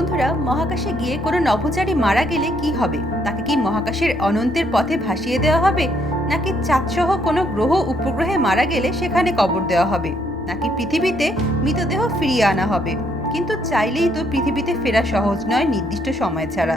বন্ধুরা, মহাকাশে গিয়ে কোনো নভোচারী মারা গেলে কি হবে? তাকে কি মহাকাশের অনন্তের পথে ভাসিয়ে দেওয়া হবে? নাকি চাঁদসহ কোনো গ্রহ উপগ্রহে মারা গেলে সেখানে কবর দেওয়া হবে? নাকি পৃথিবীতে মৃতদেহ ফিরিয়ে আনা হবে? কিন্তু চাইলেই তো পৃথিবীতে ফেরা সহজ নয় নির্দিষ্ট সময় ছাড়া।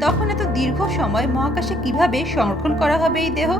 তখন এত দীর্ঘ সময় মহাকাশে কীভাবে সংরক্ষণ করা হবে এই দেহ?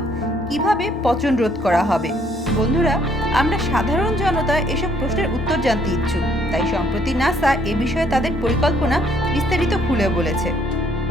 কীভাবে পচন রোধ করা হবে? বন্ধুরা, আমরা সাধারণ জনতা এসব প্রশ্নের উত্তর জানতে ইচ্ছুক, তাই সম্প্রতি নাসা এ বিষয়ে তাদের পরিকল্পনা বিস্তারিত খুলে বলেছে।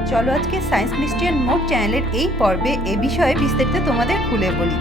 চলো আজকে সায়েন্স মিস্ট্রিয়ান মোড চ্যানেলের এই পর্বে এ বিষয়ে বিস্তারিত তোমাদের খুলে বলি।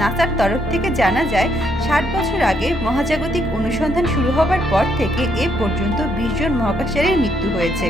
নাসার তরফ থেকে জানা যায়, ষাট বছর আগে মহাজাগতিক অনুসন্ধান শুরু হবার পর থেকে এ পর্যন্ত বিশ জন মহাকাশচারীর মৃত্যু হয়েছে।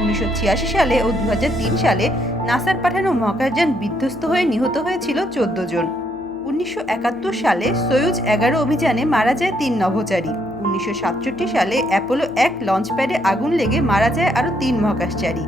উনিশশো ছিয়াশি সালে ও দু হাজার তিন সালে নাসার পাঠানো মহাকাশযান বিধ্বস্ত হয়ে নিহত হয়েছিল চোদ্দ জন। উনিশশো একাত্তর সালে সয়ুজ এগারো অভিযানে মারা যায় তিন নভোচারী। উনিশশো সাতষট্টি সালে অ্যাপোলো এক লঞ্চ প্যাডে আগুন লেগে মারা যায় আরও তিন মহাকাশচারী।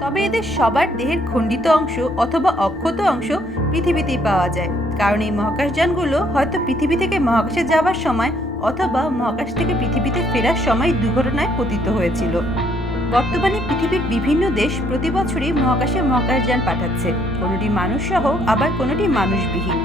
তবে এদের সবার দেহের খণ্ডিত অংশ অথবা অক্ষত অংশ পৃথিবীতেই পাওয়া যায়। কারণ এই মহাকাশযানগুলো হয়তো পৃথিবী থেকে মহাকাশে যাওয়ার সময় অথবা মহাকাশ থেকে পৃথিবীতে ফেরার সময় দুর্ঘটনায় পতিত হয়েছিল। বর্তমানে পৃথিবীর বিভিন্ন দেশ প্রতি বছরই মহাকাশে মহাকাশযান পাঠাচ্ছে। কোনোটি মানুষসহ, আবার কোনোটি মানুষবিহীন।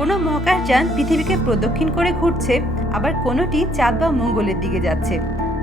কোনো মহাকাশযান পৃথিবীকে প্রদক্ষিণ করে ঘুরছে, আবার কোনোটি চাঁদ বা মঙ্গলের দিকে যাচ্ছে।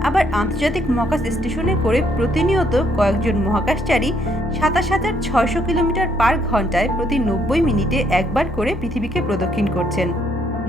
আবার আন্তর্জাতিক মহাকাশ স্টেশনে করে প্রতিনিয়ত কয়েকজন মহাকাশচারী সাতাশ হাজার ছয়শো কিলোমিটার পার ঘন্টায় প্রতি নব্বই মিনিটে একবার করে পৃথিবীকে প্রদক্ষিণ করছেন।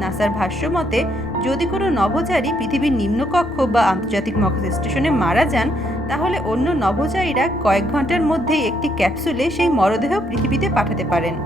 নাসার ভাষ্য মতে, যদি কোনো নভোচারী পৃথিবীর নিম্নকক্ষ বা আন্তর্জাতিক মহাকাশ স্টেশনে মারা যান, তাহলে অন্য নভোচারীরা কয়েক ঘণ্টার মধ্যেই একটি ক্যাপসুলে সেই মরদেহ পৃথিবীতে পাঠাতে পারেন।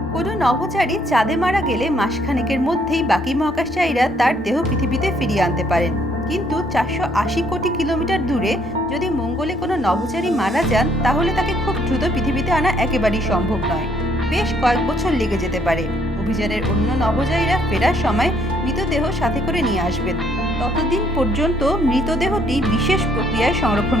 কোনো নভোচারী চাঁদে মারা গেলে মাসখানেকের মধ্যেই বাকি মহাকাশচারীরা তার দেহ পৃথিবীতে ফিরিয়ে আনতে পারেন। কিন্তু চারশো আশি কোটি কিলোমিটার দূরে যদি মঙ্গলে কোনো নভোচারী মারা যান, তাহলে তাকে খুব দ্রুত পৃথিবীতে আনা একেবারেই সম্ভব নয়। বেশ কয়েক বছর লেগে যেতে পারে। অভিযানের অন্য নভোচারীরা ফেরার সময় মৃতদেহ সাথে করে নিয়ে আসবেন। ততদিন পর্যন্ত মৃতদেহটি বিশেষ প্রক্রিয়ায় সংরক্ষণ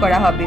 করা হবে।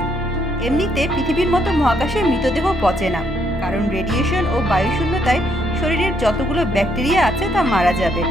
এমনিতে পৃথিবীর মতো মহাকাশে মৃতদেহ পচে না। কারণ রেডিয়েশন ও বায়ুশূন্যতায় শরীরের যতগুলো ব্যাকটেরিয়া আছে তা মারা যাবে।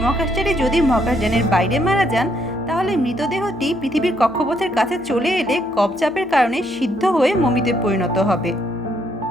মহাকাশচারী যদি মহাকাশযানের বাইরে মারা যান, তাহলে মৃতদেহটি পৃথিবীর কক্ষপথের কাছে চলে এলে কবচাপের কারণে সিদ্ধ হয়ে মমিতে পরিণত হবে।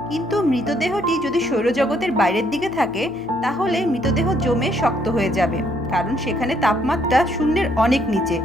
কিন্তু মৃতদেহটি যদি সৌরজগতের বাইরের দিকে থাকে, তাহলে মৃতদেহ জমে শক্ত হয়ে যাবে, কারণ সেখানে তাপমাত্রা শূন্যের অনেক নিচে।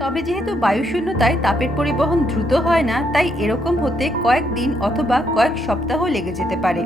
তবে যেহেতু বায়ুশূন্যতায় তাপের পরিবহন দ্রুত হয় না, তাই এরকম হতে কয়েক দিন অথবা কয়েক সপ্তাহ লেগে যেতে পারে।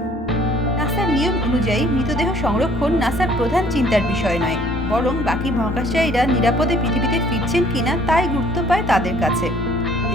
নাসার নিয়ম অনুযায়ী মৃতদেহ সংরক্ষণ নাসার প্রধান চিন্তার বিষয় নয়, বরং বাকি মহাকাশচারীরা নিরাপদে পৃথিবীতে ফিরছেন কিনা তাই গুরুত্ব পায় তাদের কাছে।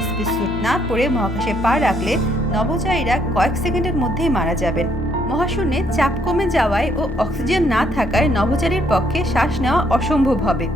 স্পেস স্যুট না পরে মহাকাশে পা রাখলে নভোচারীরা কয়েক সেকেন্ডের মধ্যেই মারা যাবেন। মহাশূন্যে চাপ কমে যাওয়ায় ও অক্সিজেন না থাকায় নভোচারীর পক্ষে শ্বাস নেওয়া অসম্ভব হবে।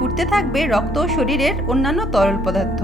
ফুটতে থাকবে রক্ত ও শরীরের অন্যান্য তরল পদার্থ।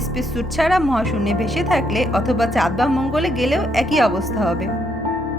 স্পেস স্যুট ছাড়া মহাশূন্যে ভেসে থাকলে অথবা চাঁদ বা মঙ্গলে গেলেও একই অবস্থা হবে।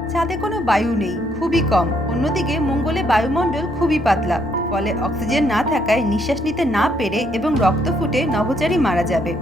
চাঁদে কোনো বায়ু নেই, খুবই কম। অন্যদিকে মঙ্গলে বায়ুমণ্ডল খুবই পাতলা, ফলে অক্সিজেন না থাকায় নিঃশ্বাস নিতে না পেরে এবং রক্ত ফুটে নভোচারী মারা যাবে।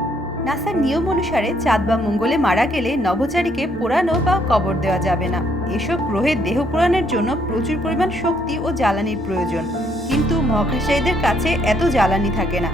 নাসার নিয়ম অনুসারে চাঁদ বা মঙ্গলে মারা গেলে নভোচারীকে পোড়ানো বা কবর দেওয়া যাবে না। এসব গ্রহের দেহ পোড়ানোর জন্য প্রচুর পরিমাণ শক্তি ও জ্বালানির প্রয়োজন। কিন্তু মহাকাশচারীদের কাছে এত জ্বালানি থাকে না।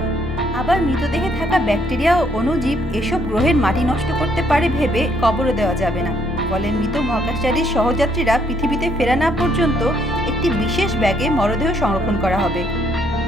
আবার মৃতদেহে থাকা ব্যাকটেরিয়া ও অণুজীব এসব গ্রহের মাটি নষ্ট করতে পারে ভেবে কবরও দেওয়া যাবে না। ফলে মৃত মহাকাশচারীর সহযাত্রীরা পৃথিবীতে ফেরা না পর্যন্ত একটি বিশেষ ব্যাগে মরদেহ সংরক্ষণ করা হবে।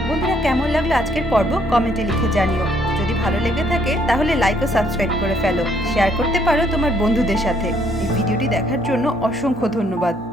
বন্ধুরা, কেমন লাগল আজকের পর্ব? কমেন্টে লিখে জানিও। যদি ভালো লেগে থাকে, তাহলে লাইক ও সাবস্ক্রাইব করে ফেলো। শেয়ার করতে পারো তোমার বন্ধুদের সাথে। এই ভিডিওটি দেখার জন্য অসংখ্য ধন্যবাদ।